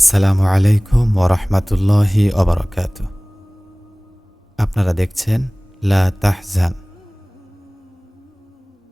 আসসালামু আলাইকুম ওরহমতুল্লাহি অবরকাত আপনারা দেখছেন লা তাহজান।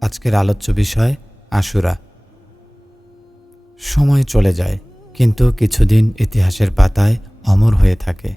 আজকের আলোচ্য বিষয় আশুরা। সময় চলে যায়, কিন্তু কিছুদিন ইতিহাসের পাতায় অমর হয়ে থাকে।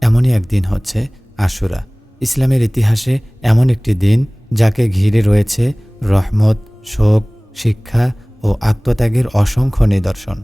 এমনই একদিন হচ্ছে আশুরা। ইসলামের ইতিহাসে এমন একটি দিন যাকে ঘিরে রয়েছে রহমত, শোক, শিক্ষা ও আত্মত্যাগের অসংখ্য নিদর্শন।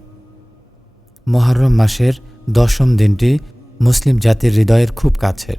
মহরম মাসের দশম দিনটি মুসলিম জাতির হৃদয়ের খুব কাছের।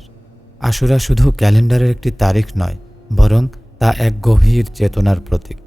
আশুরা শুধু ক্যালেন্ডারের একটি তারিখ নয়, বরং তা এক গভীর চেতনার প্রতীক।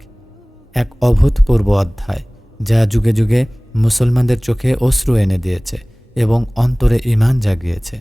এক অভূতপূর্ব অধ্যায়, যা যুগে যুগে মুসলমানদের চোখে অশ্রু এনে দিয়েছে এবং অন্তরে ইমান জাগিয়েছে।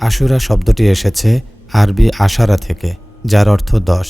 আশুরা শব্দটি এসেছে আরবি আশারা থেকে, যার অর্থ দশ।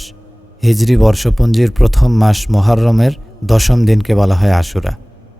হিজরি বর্ষপঞ্জির প্রথম মাস মহরমের দশম দিনকে বলা হয় আশুরা।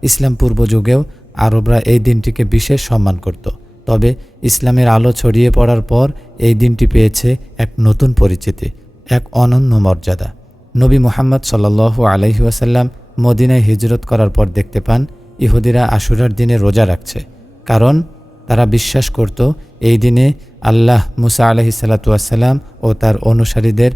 ইসলাম পূর্ব যুগেও আরবরা এই দিনটিকে বিশেষ সম্মান করত। তবে ইসলামের আলো ছড়িয়ে পড়ার পর এই দিনটি পেয়েছে এক নতুন পরিচিতি, এক অনন্য মর্যাদা। নবী মোহাম্মদ সাল্লাল্লাহু আলহি ওয়াসাল্লাম মদিনায় হিজরত করার পর দেখতে পান, ইহুদিরা আশুরার দিনে রোজা রাখছে। কারণ তারা বিশ্বাস করত, এই দিনে আল্লাহ মুসা আলহি সাল্লাতুয়াসাল্লাম ও তার অনুসারীদের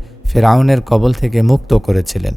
ফেরাউনের কবল থেকে মুক্ত করেছিলেন।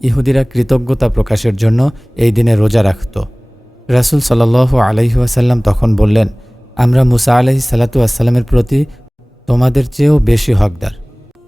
ইহুদিরা কৃতজ্ঞতা প্রকাশের জন্য এই দিনে রোজা রাখত। রাসুল সাল্লাহ আলহিহাসাল্লাম তখন বললেন, আমরা মুসা আলহি সাল্লাতু আসসালামের প্রতি তোমাদের চেয়েও বেশি হকদার।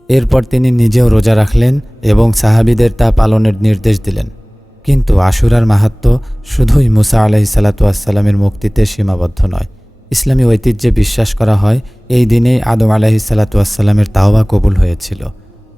এরপর তিনি নিজেও রোজা রাখলেন এবং সাহাবিদের তা পালনের নির্দেশ দিলেন। কিন্তু আশুরার মাহাত্ম শুধুই মুসা আলহি সাল্লাতু আসসালামের মুক্তিতে সীমাবদ্ধ নয়। ইসলামী ঐতিহ্যে বিশ্বাস করা হয়, এই দিনেই আদম আলাহি সাল্লাতু আসসালামের তাওবা কবুল হয়েছিল।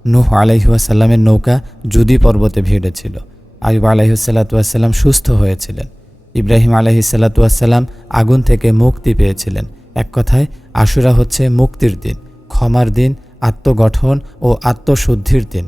নূহ আলাইহাসাল্লামের নৌকা জুদি পর্বতে ভিড়েছিল। আয়ুব আলাইসাল্লাতুয়াসাল্লাম সুস্থ হয়েছিলেন। ইব্রাহিম আলাইসাল্লাতুয়াসাল্লাম আগুন থেকে মুক্তি পেয়েছিলেন। এক কথায়, আশুরা হচ্ছে মুক্তির দিন, ক্ষমার দিন, আত্মগঠন ও আত্মশুদ্ধির দিন।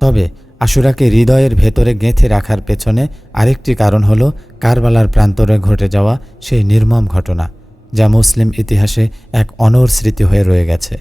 তবে আশুরাকে হৃদয়ের ভেতরে গেঁথে রাখার পেছনে আরেকটি কারণ হল, কারবালার প্রান্তরে ঘটে যাওয়া সেই নির্মম ঘটনা, যা মুসলিম ইতিহাসে এক অনর স্মৃতি হয়ে রয়ে গেছে।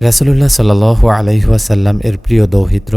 রাসুলুল্লাহ সাল আলহিহাসাল্লাম এর প্রিয় দৌহিত্র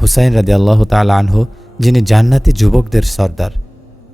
হুসাইন রাদি আল্লাহ তালা আনহু, যিনি জান্নাতি যুবকদের সর্দার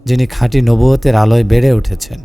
যিনি খাঁটি নবুয়তের আলোয় বেড়ে উঠেছেন,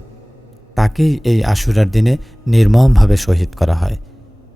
তাকেই এই আশুরার দিনে নির্মমভাবে শহীদ করা হয়।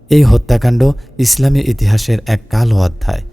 এই হত্যাকাণ্ড ইসলামী ইতিহাসের এক কালো অধ্যায়,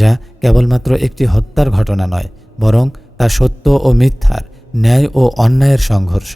যা কেবলমাত্র একটি হত্যার ঘটনা নয়, বরং তা সত্য ও মিথ্যার, ন্যায় ও অন্যায়ের সংঘর্ষ।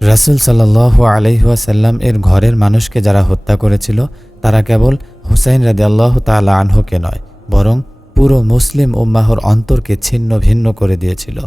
রাসুল সাল্লাহ আলহিহাসাল্লাম এর ঘরের মানুষকে যারা হত্যা করেছিল, তারা কেবল হুসাইন রাদি আল্লাহ তালা আনহুকে নয়, বরং পুরো মুসলিম উম্মাহর অন্তরকে ছিন্ন ভিন্ন করে দিয়েছিল।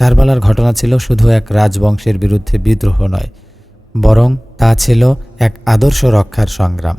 কারবালার ঘটনা ছিল শুধু এক রাজবংশের বিরুদ্ধে বিদ্রোহ নয়, বরং তা ছিল এক আদর্শ রক্ষার সংগ্রাম।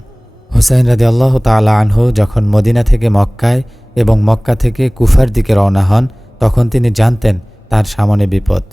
হুসাইন রাদি আল্লাহ তালা আনহু যখন মদিনা থেকে মক্কায় এবং মক্কা থেকে কুফার দিকে রওনা হন, তখন তিনি জানতেন তার সামনে বিপদ।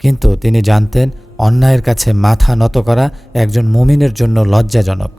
কিন্তু তিনি জানতেন অন্যায়ের কাছে মাথা নত করা একজন মুমিনের জন্য লজ্জাজনক,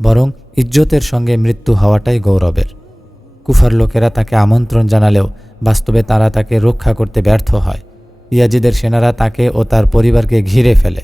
বরং ইজ্জতের সঙ্গে মৃত্যু হওয়াটাই গৌরবের। কুফার লোকেরা তাকে আমন্ত্রণ জানালেও বাস্তবে তারা তাকে রক্ষা করতে ব্যর্থ হয়। ইয়াজিদের সেনারা তাকে ও তার পরিবারকে ঘিরে ফেলে।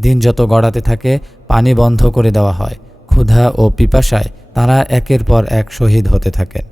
দিন যত গড়াতে থাকে, পানি বন্ধ করে দেওয়া হয়। ক্ষুধা ও পিপাসায় তারা একের পর এক শহীদ হতে থাকেন।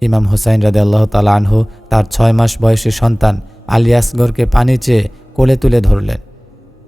ইমাম হুসাইন রাদে আল্লাহ তালা আনহু তার ছয় মাস বয়সী সন্তান আলিয়াসগরকে পানি চেয়ে কোলে তুলে ধরলেন।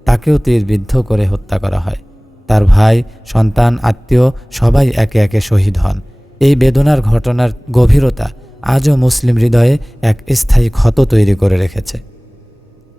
তাকেও তীরবিদ্ধ করে হত্যা করা হয়। তার ভাই, সন্তান, আত্মীয় সবাই একে একে শহীদ হন। এই বেদনার ঘটনার গভীরতা আজও মুসলিম হৃদয়ে এক স্থায়ী ক্ষত তৈরি করে রেখেছে।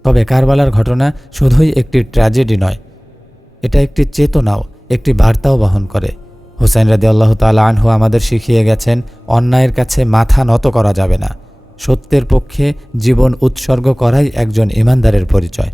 তবে কারবালার ঘটনা শুধুই একটি ট্র্যাজেডি নয়, এটা একটি চেতনাও, একটি বার্তাও বহন করে। হুসাইন রাদি আল্লাহ তালা আনহু আমাদের শিখিয়ে গেছেন, অন্যায়ের কাছে মাথা নত করা যাবে না। সত্যের পক্ষে জীবন উৎসর্গ করাই একজন ইমানদারের পরিচয়।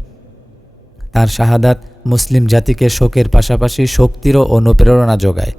তার শাহাদাত মুসলিম জাতিকে শোকের পাশাপাশি শক্তিরও অনুপ্রেরণা যোগায়।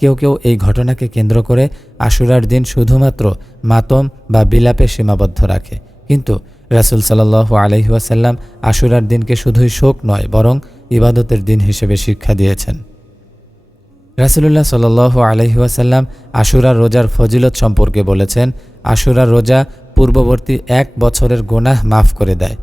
কেউ কেউ এই ঘটনাকে কেন্দ্র করে আশুরার দিন শুধুমাত্র মাতম বা বিলাপে সীমাবদ্ধ রাখে। কিন্তু রাসুল সাল্লাহ আলহিহাসাল্লাম আশুরার দিনকে শুধুই শোক নয়, বরং ইবাদতের দিন হিসেবে শিক্ষা দিয়েছেন। রাসুলুল্লাহ সাল আলহিহাসাল্লাম আশুরার রোজার ফজিলত সম্পর্কে বলেছেন, আশুরার রোজা পূর্ববর্তী এক বছরের গোনাহ মাফ করে দেয়।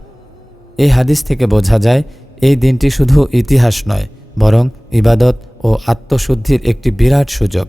এই হাদিস থেকে বোঝা যায়, এই দিনটি শুধু ইতিহাস নয়, বরং ইবাদত ও আত্মশুদ্ধির একটি বিরাট সুযোগ।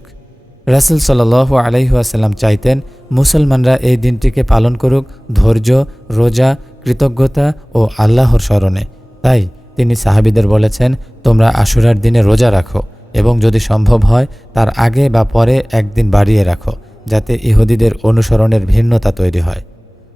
রাসুল সাল আলহিহাসাল্লাম চাইতেন, মুসলমানরা এই দিনটিকে পালন করুক ধৈর্য, রোজা, কৃতজ্ঞতা ও আল্লাহর স্মরণে। তাই তিনি সাহাবিদের বলেছেন, তোমরা আশুরার দিনে রোজা রাখো এবং যদি সম্ভব হয়, তার আগে বা পরে একদিন বাড়িয়ে রাখো, যাতে ইহুদিদের অনুসরণের ভিন্নতা তৈরি হয়।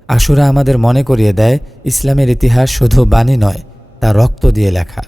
আশুরা আমাদের মনে করিয়ে দেয়, ইসলামের ইতিহাস শুধু বাণী নয়, তা রক্ত দিয়ে লেখা।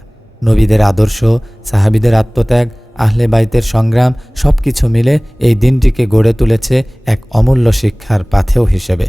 নবীদের আদর্শ, সাহাবিদের আত্মত্যাগ আহলে বাইতের সংগ্রাম সব কিছু মিলে এই দিনটিকে গড়ে তুলেছে এক অমূল্য শিক্ষার পাথেও হিসেবে।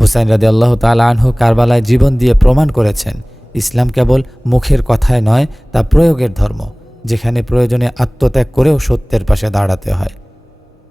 হুসাইন রাজি আল্লাহ তাল আনহু কারবালায় জীবন দিয়ে প্রমাণ করেছেন, ইসলাম কেবল মুখের কথায় নয়, তা প্রয়োগের ধর্ম, যেখানে প্রয়োজনে আত্মত্যাগ করেও সত্যের পাশে দাঁড়াতে হয়।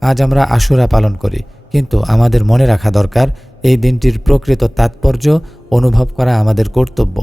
আজ আমরা আশুরা পালন করি, কিন্তু আমাদের মনে রাখা দরকার, এই দিনটির প্রকৃত তাৎপর্য অনুভব করা আমাদের কর্তব্য।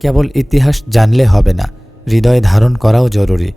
কেবল ইতিহাস জানলে হবে না, হৃদয়ে ধারণ করাও জরুরি।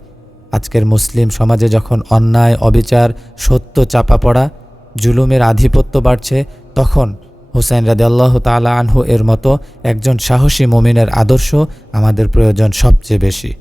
আজকের মুসলিম সমাজে যখন অন্যায়, অবিচার, সত্য চাপা পড়া, জুলুমের আধিপত্য বাড়ছে, তখন হুসাইন রাদে আল্লাহ তালা আনহু এর মতো একজন সাহসী মমিনের আদর্শ আমাদের প্রয়োজন সবচেয়ে বেশি।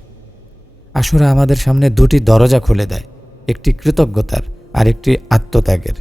আশুরা আমাদের সামনে দুটি দরজা খুলে দেয়, একটি কৃতজ্ঞতার আর একটি আত্মত্যাগের।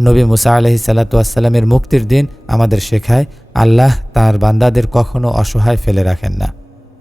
নবী মুসা আলহি সাল্লাতুয়াসাল্লামের মুক্তির দিন আমাদের শেখায়, আল্লাহ তার বান্দাদের কখনো অসহায় ফেলে রাখেন না।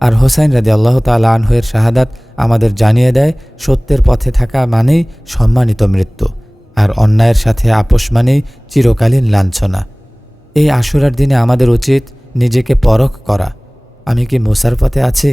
আর হোসাইন রাজি আল্লাহ তালা আনহের শাহাদাত আমাদের জানিয়ে দেয়, সত্যের পথে থাকা মানেই সম্মানিত মৃত্যু, আর অন্যায়ের সাথে আপোষ মানেই চিরকালীন লাঞ্ছনা। এই আশুরার দিনে আমাদের উচিত নিজেকে পরখ করা। আমি কি মুসার পথে আছি,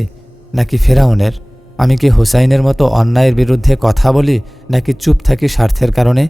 নাকি ফেরাউনের? আমি কি হুসাইনের মতো অন্যায়ের বিরুদ্ধে কথা বলি, নাকি চুপ থাকি স্বার্থের কারণে?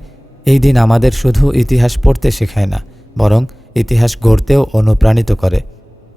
এই দিন আমাদের শুধু ইতিহাস পড়তে শেখায় না, বরং ইতিহাস গড়তেও অনুপ্রাণিত করে।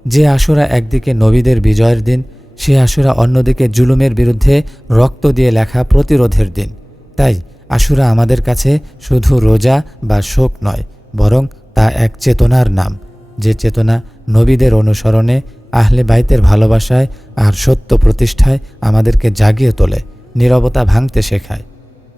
যে আশুরা একদিকে নবীদের বিজয়ের দিন, সে আশুরা অন্যদিকে জুলুমের বিরুদ্ধে রক্ত দিয়ে লেখা প্রতিরোধের দিন। তাই আশুরা আমাদের কাছে শুধু রোজা বা শোক নয়, বরং তা এক চেতনার নাম। যে চেতনা নবীদের অনুসরণে, আহলে বাইতের ভালোবাসায় আর সত্য প্রতিষ্ঠায় আমাদেরকে জাগিয়ে তোলে, নীরবতা ভাঙতে শেখায়।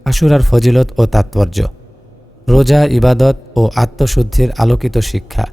আশুরার ফজিলত ও তাৎপর্য। রোজা ইবাদত ও আত্মশুদ্ধির আলোকিত শিক্ষা।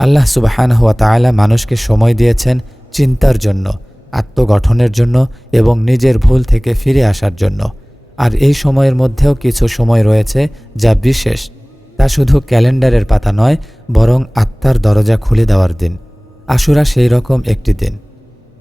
আল্লাহ সুবাহান হুয়া তায়লা মানুষকে সময় দিয়েছেন চিন্তার জন্য, আত্মগঠনের জন্য এবং নিজের ভুল থেকে ফিরে আসার জন্য। আর এই সময়ের মধ্যেও কিছু সময় রয়েছে যা বিশেষ। তা শুধু ক্যালেন্ডারের পাতা নয়, বরং আত্মার দরজা খুলে দেওয়ার দিন। আশুরা সেই রকম একটি দিন,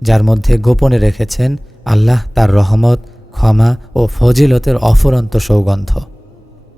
যার মধ্যে গোপনে রেখেছেন আল্লাহ তার রহমত, ক্ষমা ও ফজিলতের অফুরন্ত সৌগন্ধ।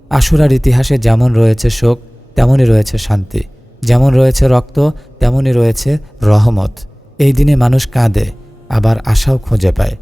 আশুরার ইতিহাসে যেমন রয়েছে শোক, তেমনই রয়েছে শান্তি। যেমন রয়েছে রক্ত তেমনই রয়েছে রহমত। এই দিনে মানুষ কাঁদে, আবার আশাও খুঁজে পায়।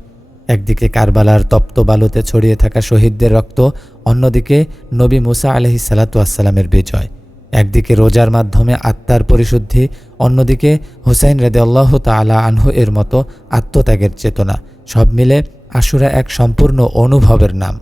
একদিকে কারবালার তপ্ত বালুতে ছড়িয়ে থাকা শহীদদের রক্ত, অন্যদিকে নবী মুসা আলহি সালাতুয়াসাল্লামের বিজয়। একদিকে রোজার মাধ্যমে আত্মার পরিশুদ্ধি, অন্যদিকে হুসাইন রেদে আল্লাহ তালা আনহু এর মতো আত্মত্যাগের চেতনা। সব মিলে আশুরা এক সম্পূর্ণ অনুভবের নাম।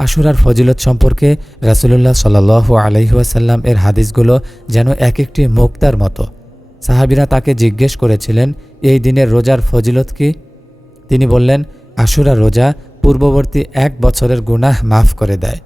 আশুরার ফজিলত সম্পর্কে রাসুলুল্লাহ সাল আলহিহাসাল্লাম এর হাদিসগুলো যেন এক একটি মুক্তার মতো। সাহাবিরা তাকে জিজ্ঞেস করেছিলেন, এই দিনের রোজার ফজিলত কি? তিনি বললেন, আশুরা রোজা পূর্ববর্তী এক বছরের গুনাহ মাফ করে দেয়।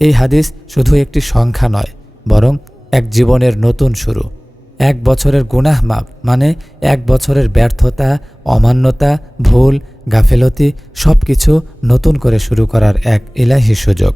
এই হাদিস শুধু একটি সংখ্যা নয়, বরং এক জীবনের নতুন শুরু। এক বছরের গুনাহ মাপ মানে এক বছরের ব্যর্থতা, অমান্যতা, ভুল, গাফেলতি সব কিছু নতুন করে শুরু করার এক ইলাহি সুযোগ।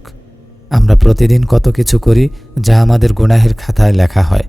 আমরা প্রতিদিন কত কিছু করি যা আমাদের গুনাহের খাতায় লেখা হয়।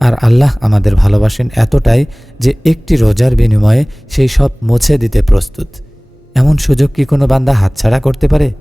আর আল্লাহ আমাদের ভালোবাসেন এতটাই যে একটি রোজার বিনিময়ে সেই সব মুছে দিতে প্রস্তুত। এমন সুযোগ কি কোনো বান্দা হাতছাড়া করতে পারে?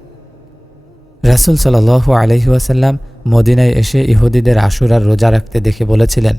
রাসুল সাল আলহিউসাল্লাম মদিনায় এসে ইহুদিদের আশুরার রোজা রাখতে দেখে বলেছিলেন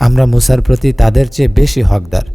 আমরা মুসার প্রতি তাদের চেয়ে বেশি হকদার।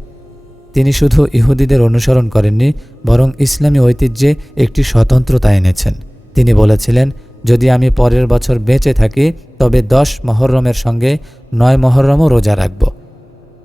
তিনি শুধু ইহুদিদের অনুসরণ করেননি, বরং ইসলামী ঐতিহ্যে একটি স্বতন্ত্রতা এনেছেন। তিনি বলেছিলেন, যদি আমি পরের বছর বেঁচে থাকি, তবে দশ মহরমের সঙ্গে নয় মহরমও রোজা রাখব।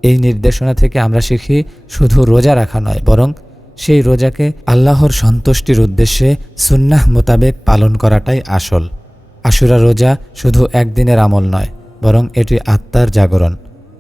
এই নির্দেশনা থেকে আমরা শিখি, শুধু রোজা রাখা নয়, বরং সেই রোজাকে আল্লাহর সন্তুষ্টির উদ্দেশ্যে সুন্নাহ মোতাবেক পালন করাটাই আসল। আশুরা রোজা শুধু একদিনের আমল নয়, বরং এটি আত্মার জাগরণ।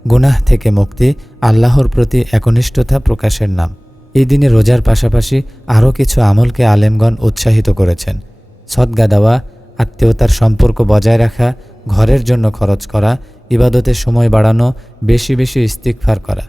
গুনাহ থেকে মুক্তি আল্লাহর প্রতি একনিষ্ঠতা প্রকাশের নাম। এই দিনে রোজার পাশাপাশি আরও কিছু আমলকে আলেমগণ উৎসাহিত করেছেন। সদ্গা দেওয়া, আত্মীয়তার সম্পর্ক বজায় রাখা, ঘরের জন্য খরচ করা, ইবাদতের সময় বাড়ানো, বেশি বেশি ইস্তিকফার করা।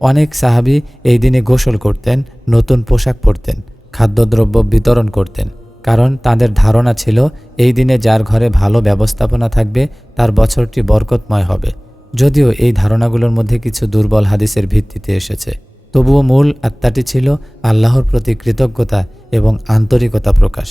অনেক সাহাবি এই দিনে গোসল করতেন, নতুন পোশাক পরতেন, খাদ্যদ্রব্য বিতরণ করতেন, কারণ তাদের ধারণা ছিল, এই দিনে যার ঘরে ভালো ব্যবস্থাপনা থাকবে, তার বছরটি বরকতময় হবে। যদিও এই ধারণাগুলোর মধ্যে কিছু দুর্বল হাদিসের ভিত্তিতে এসেছে। তবুও মূল আত্মাটি ছিল আল্লাহর প্রতি কৃতজ্ঞতা এবং আন্তরিকতা প্রকাশ।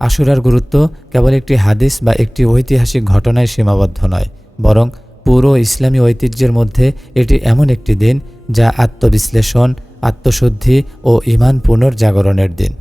আশুরার গুরুত্ব কেবল একটি হাদিস বা একটি ঐতিহাসিক ঘটনায় সীমাবদ্ধ নয়, বরং পুরো ইসলামী ঐতিহ্যের মধ্যে এটি এমন একটি দিন যা আত্মবিশ্লেষণ, আত্মশুদ্ধি ও ইমান পুনর্জাগরণের দিন।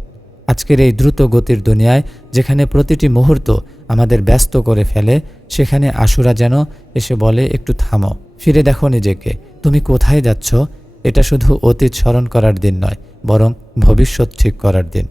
আজকের এই দ্রুত গতির দুনিয়ায় যেখানে প্রতিটি মুহূর্ত আমাদের ব্যস্ত করে ফেলে, সেখানে আশুরা যেন এসে বলে, একটু থামো, ফিরে দেখো নিজেকে। তুমি কোথায় যাচ্ছ? এটা শুধু অতীত স্মরণ করার দিন নয়, বরং ভবিষ্যৎ ঠিক করার দিন।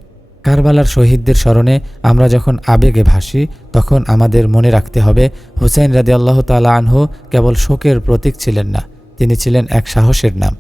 কারবালার শহীদদের স্মরণে আমরা যখন আবেগে ভাসি, তখন আমাদের মনে রাখতে হবে, হুসাইন রাদি আল্লাহ তালা আনহু কেবল শোকের প্রতীক ছিলেন না, তিনি ছিলেন এক সাহসের নাম।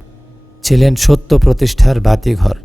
ছিলেন সত্য প্রতিষ্ঠার বাতিঘর।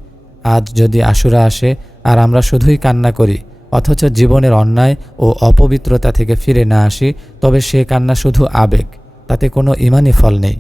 আজ যদি আশুরা আসে, আর আমরা শুধুই কান্না করি, অথচ জীবনের অন্যায় ও অপবিত্রতা থেকে ফিরে না আসি, তবে সে কান্না শুধু আবেগ, তাতে কোনো ইমানি ফল নেই।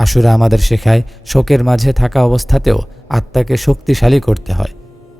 আশুরা আমাদের শেখায়, শোকের মাঝে থাকা অবস্থাতেও আত্মাকে শক্তিশালী করতে হয়,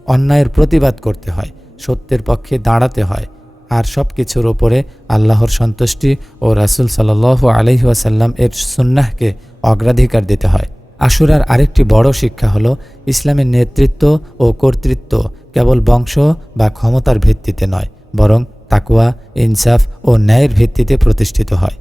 অন্যায়ের প্রতিবাদ করতে হয়, সত্যের পক্ষে দাঁড়াতে হয়, আর সব কিছুর ওপরে আল্লাহর সন্তুষ্টি ও রাসুল সাল্লাহ আলহিহাসাল্লাম এর সুন্নাহকে অগ্রাধিকার দিতে হয়। আশুরার আরেকটি বড় শিক্ষা হলো ইসলামের নেতৃত্ব ও কর্তৃত্ব কেবল বংশ বা ক্ষমতার ভিত্তিতে নয়, বরং তাকুয়া ইনসাফ ও ন্যায়ের ভিত্তিতে প্রতিষ্ঠিত হয়।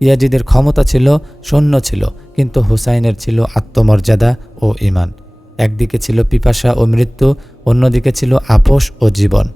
ইয়াজিদের ক্ষমতা ছিল, সৈন্য ছিল, কিন্তু হুসাইনের ছিল আত্মমর্যাদা ও ইমান একদিকে ছিল পিপাসা ও মৃত্যু, অন্যদিকে ছিল আপোষ ও জীবন।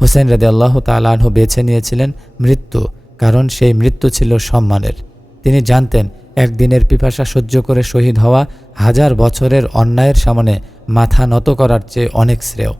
হুসাইন রাদে আল্লাহ তালাহ বেছে নিয়েছিলেন মৃত্যু, কারণ সেই মৃত্যু ছিল সম্মানের। তিনি জানতেন একদিনের পিপাসা সহ্য করে শহীদ হওয়া হাজার বছরের অন্যায়ের সামনে মাথা নত করার চেয়ে অনেক শ্রেয়।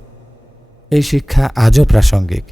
এই শিক্ষা আজও প্রাসঙ্গিক।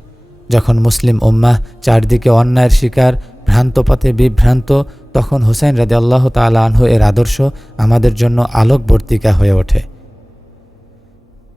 যখন মুসলিম উম্মাহ চারদিকে অন্যায়ের শিকার, ভ্রান্ত পথে বিভ্রান্ত, তখন হুসাইন রাদে আল্লাহ তালা আনহু এর আদর্শ আমাদের জন্য আলোকবর্তিকা হয়ে ওঠে।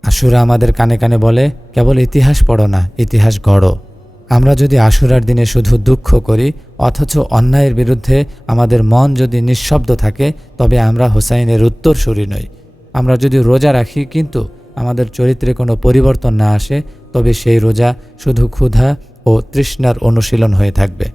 আশুরা আমাদের কানে কানে বলে, কেবল ইতিহাস পড়ো না, ইতিহাস গড়ো। আমরা যদি আশুরার দিনে শুধু দুঃখ করি, অথচ অন্যায়ের বিরুদ্ধে আমাদের মন যদি নিঃশব্দ থাকে, তবে আমরা হুসাইনের উত্তরসূরি নই। আমরা যদি রোজা রাখি, কিন্তু আমাদের চরিত্রে কোনো পরিবর্তন না আসে, তবে সেই রোজা শুধু ক্ষুধা ও তৃষ্ণার অনুশীলন হয়ে থাকবে।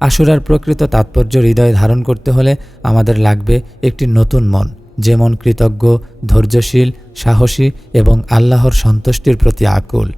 আশুরার প্রকৃত তাৎপর্য হৃদয়ে ধারণ করতে হলে আমাদের লাগবে একটি নতুন মন, যেমন কৃতজ্ঞ, ধৈর্যশীল, সাহসী এবং আল্লাহর সন্তুষ্টির প্রতি আকুল।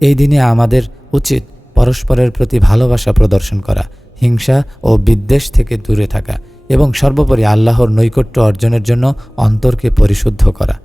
এই দিনে আমাদের উচিত পরস্পরের প্রতি ভালোবাসা প্রদর্শন করা, হিংসা ও বিদ্বেষ থেকে দূরে থাকা এবং সর্বোপরি আল্লাহর নৈকট্য অর্জনের জন্য অন্তরকে পরিশুদ্ধ করা।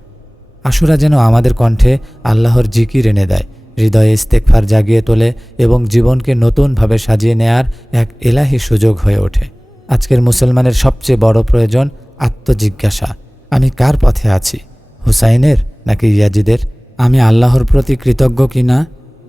আশুরা যেন আমাদের কণ্ঠে আল্লাহর জিকির এনে দেয়, হৃদয়ে ইস্তেকফার জাগিয়ে তোলে এবং জীবনকে নতুনভাবে সাজিয়ে নেয়ার এক এলাহি সুযোগ হয়ে ওঠে। আজকের মুসলমানের সবচেয়ে বড় প্রয়োজন আত্মজিজ্ঞাসা। আমি কার পথে আছি, হুসাইনের নাকি ইয়াজিদের? আমি আল্লাহর প্রতি কৃতজ্ঞ কিনা?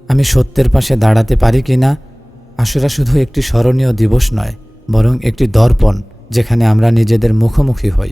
আমি সত্যের পাশে দাঁড়াতে পারি কিনা আশুরা শুধু একটি স্মরণীয় দিবস নয়, বরং একটি দর্পণ, যেখানে আমরা নিজেদের মুখোমুখি হই।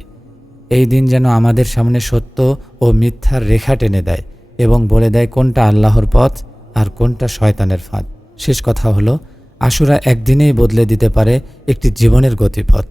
এই দিন যেন আমাদের সামনে সত্য ও মিথ্যার রেখা টেনে দেয় এবং বলে দেয় কোনটা আল্লাহর পথ আর কোনটা শয়তানের ফাঁদ। শেষ কথা হলো, আশুরা একদিনেই বদলে দিতে পারে একটি জীবনের গতিপথ।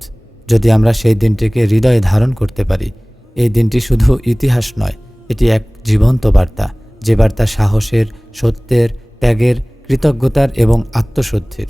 যদি আমরা সেই দিনটিকে হৃদয়ে ধারণ করতে পারি, এই দিনটি শুধু ইতিহাস নয়, এটি এক জীবন্ত বার্তা। যে বার্তা সাহসের, সত্যের, ত্যাগের, কৃতজ্ঞতার এবং আত্মশুদ্ধির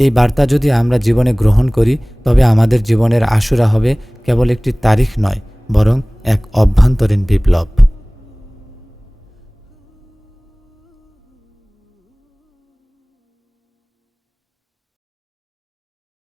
এই বার্তা যদি আমরা জীবনে গ্রহণ করি, তবে আমাদের জীবনের আশুরা হবে কেবল একটি তারিখ নয়, বরং এক অভ্যন্তরীণ বিপ্লব।